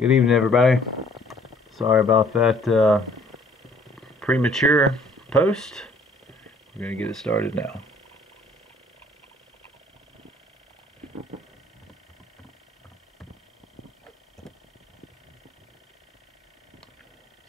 Good evening, everybody. Sorry about that uh, premature post. We're going to get it started now.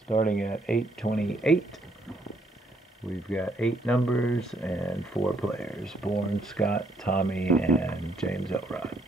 Starting at 828. We've got eight numbers and four players. Bourne, Scott, Tommy, and James Elrod.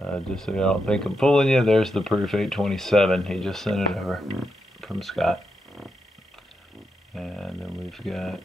Uh, just so you don't think I'm fooling you, there's the proof 827. He just sent it over from Scott. And then we've got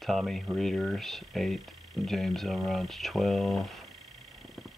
Tommy Readers 8, James Elrod's 12,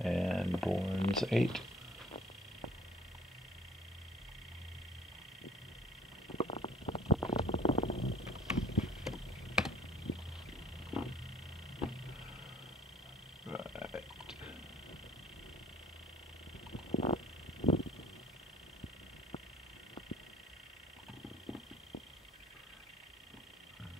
and Bourne's 8.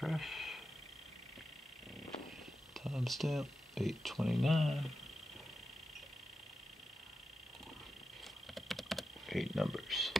Refresh. Timestamp 829. Eight numbers.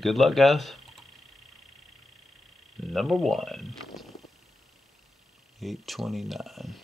Good luck, guys. Number one. 829.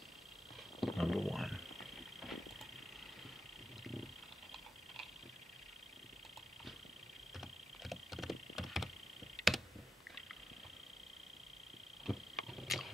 Number one.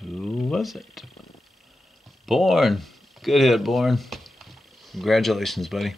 Who was it? Born. Good hit, Born. Congratulations, buddy.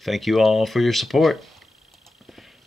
Thank you all for your support.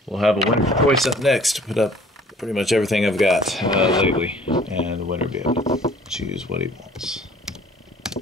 We'll have a winner's choice up next. to Put up pretty much everything I've got uh, lately, and the winner be able to choose what he wants.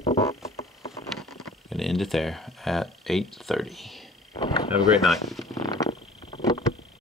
Gonna end it there at 8:30. Have a great night.